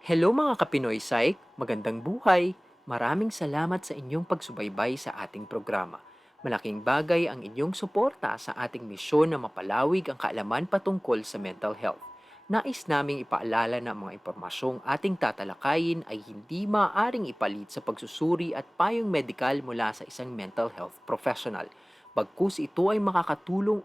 Hello mga Kapinoy Psych, magandang buhay. Maraming salamat sa inyong pagsubaybay sa ating programa. Malaking bagay ang inyong suporta sa ating misyon na mapalawig ang kaalaman patungkol sa mental health. Nais naming ipaalala na mga impormasyong ating tatalakayin ay hindi maaaring ipalit sa pagsusuri at payong medikal mula sa isang mental health professional. Bagkus ito ay makakatulong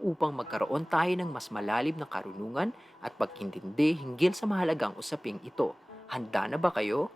upang magkaroon tayo ng mas malalim na karunungan at pagkintindi hinggil sa mahalagang usaping ito. Handa na ba kayo?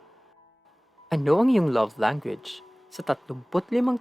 Ano ang iyong love language? Sa 35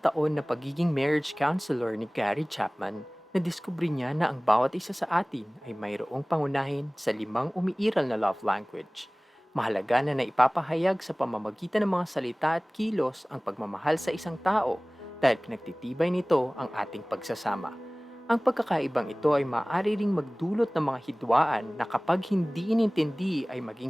taon na pagiging marriage counselor ni Gary Chapman, nadiskubre niya na ang bawat isa sa atin ay mayroong pangunahin sa limang umiiral na love language. Mahalaga na naipapahayag sa pamamagitan ng mga salita at kilos ang pagmamahal sa isang tao dahil pinagtitibay nito ang ating pagsasama. Ang pagkakaibang ito ay maaari ring magdulot ng mga hidwaan na kapag hindi inintindi ay maging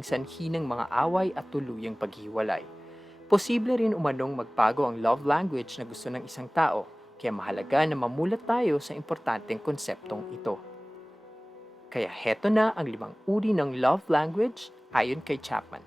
sanhi ng mga away at tuluyang paghiwalay. Posible rin umanong magbago ang love language na gusto ng isang tao, kaya mahalaga na mamulat tayo sa importanteng konseptong ito. Kaya heto na ang limang uri ng love language ayon kay Chapman.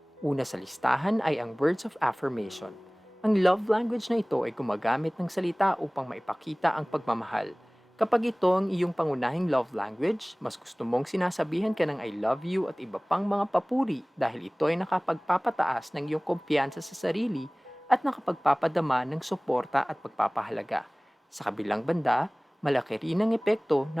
Una sa listahan ay ang words of affirmation. Ang love language na ito ay gumagamit ng salita upang maipakita ang pagmamahal. Kapag ito ang iyong pangunahing love language, mas gusto mong sinasabihan ka ng I love you at iba pang mga papuri dahil ito ay nakapagpapataas ng iyong kumpiyansa sa sarili at nakapagpapadama ng suporta at pagpapahalaga. Sa kabilang banda, malaki rin ang epekto ng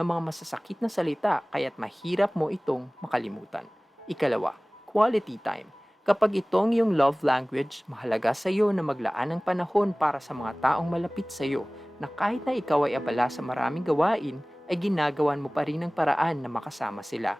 mga masasakit na salita kaya't mahirap mo itong makalimutan. Ikalawa, quality time. Kapag ito ang iyong love language, mahalaga sa iyo na maglaan ng panahon para sa mga taong malapit sa iyo na kahit na ikaw ay abala sa maraming gawain, ay ginagawan mo pa rin ng paraan na makasama sila.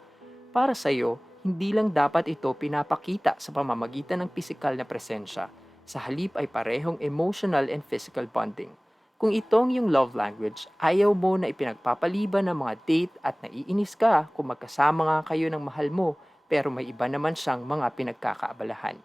Para sa iyo, hindi lang dapat ito pinapakita sa pamamagitan ng pisikal na presensya. Sa halip ay parehong emotional and physical bonding. Kung itong yung love language, ayaw mo na ipinagpapaliban ng mga date at naiinis ka kung magkasama nga kayo ng mahal mo pero may iba naman siyang mga pinagkakaabalahan.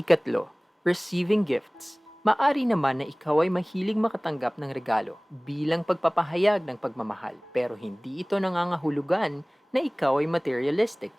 Ikatlo, receiving gifts. Maari naman na ikaw ay mahilig makatanggap ng regalo bilang pagpapahayag ng pagmamahal pero hindi ito nangangahulugan na ikaw ay materialistic.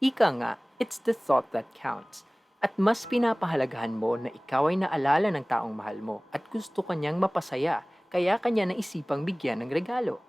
Ika nga, it's the thought that counts. At mas pinapahalagahan mo na ikaw ay naalala ng taong mahal mo at gusto kanyang mapasaya kaya kanya naisipang bigyan ng regalo.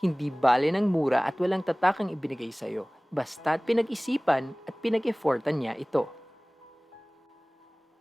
Hindi bale ng mura at walang tatakang ibinigay sa'yo basta't pinag-isipan at pinag-effortan niya ito.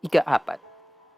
Ika-apat,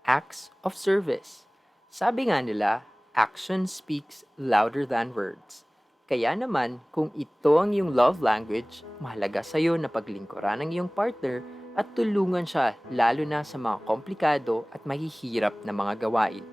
acts of service. Sabi nga nila, action speaks louder than words. Kaya naman, kung ito ang iyong love language, mahalaga sa iyo na paglingkuran ng iyong partner at tulungan siya lalo na sa mga komplikado at mahihirap na mga gawain.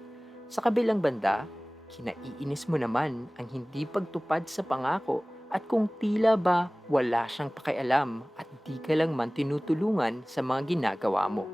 Sa kabilang banda, kinaiinis mo naman ang hindi pagtupad sa pangako at kung tila ba wala siyang pakialam at di ka lang man tinutulungan sa mga ginagawa mo.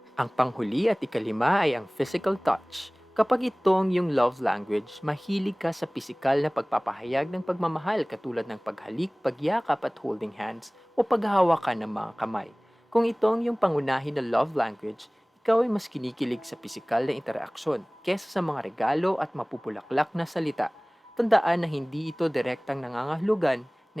Ang panghuli at ikalima ay ang physical touch. Kapag ito ang iyong love language, mahilig ka sa pisikal na pagpapahayag ng pagmamahal katulad ng paghalik, pagyakap at holding hands o paghahawakan ng mga kamay. Kung ito ang iyong pangunahin na love language, ikaw ay mas kinikilig sa pisikal na interaksyon kesa sa mga regalo at mapupulaklak na salita. Tandaan na hindi ito direktang nangangahulugan na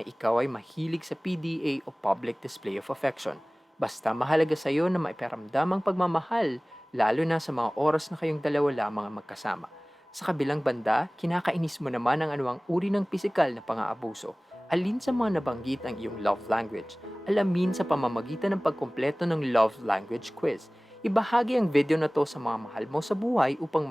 ikaw ay mahilig sa PDA o public display of affection. Basta mahalaga sa iyo na maiparamdam ang pagmamahal, lalo na sa mga oras na kayong dalawa lamang ang magkasama. Sa kabilang banda, kinakainis mo naman ang anuang uri ng pisikal na pang-aabuso. Alin sa mga nabanggit ang iyong love language? Alamin sa pamamagitan ng pagkumpleto ng love language quiz. Ibahagi ang video na to sa mga mahal mo sa buhay upang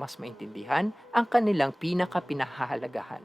mas maintindihan ang kanilang pinaka-pinahahalagahan.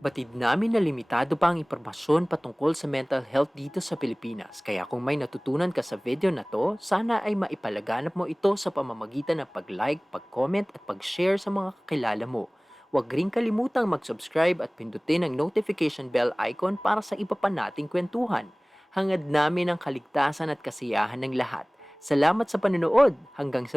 Batid namin na limitado pa ang impormasyon patungkol sa mental health dito sa Pilipinas. Kaya kung may natutunan ka sa video na to, sana ay maipalaganap mo ito sa pamamagitan ng pag-like, pag-comment at pag-share sa mga kakilala mo. Huwag rin kalimutang mag-subscribe at pindutin ang notification bell icon para sa iba pa nating kwentuhan. Hangad namin ang kaligtasan at kasiyahan ng lahat. Salamat sa panonood. Hanggang sa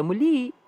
muli!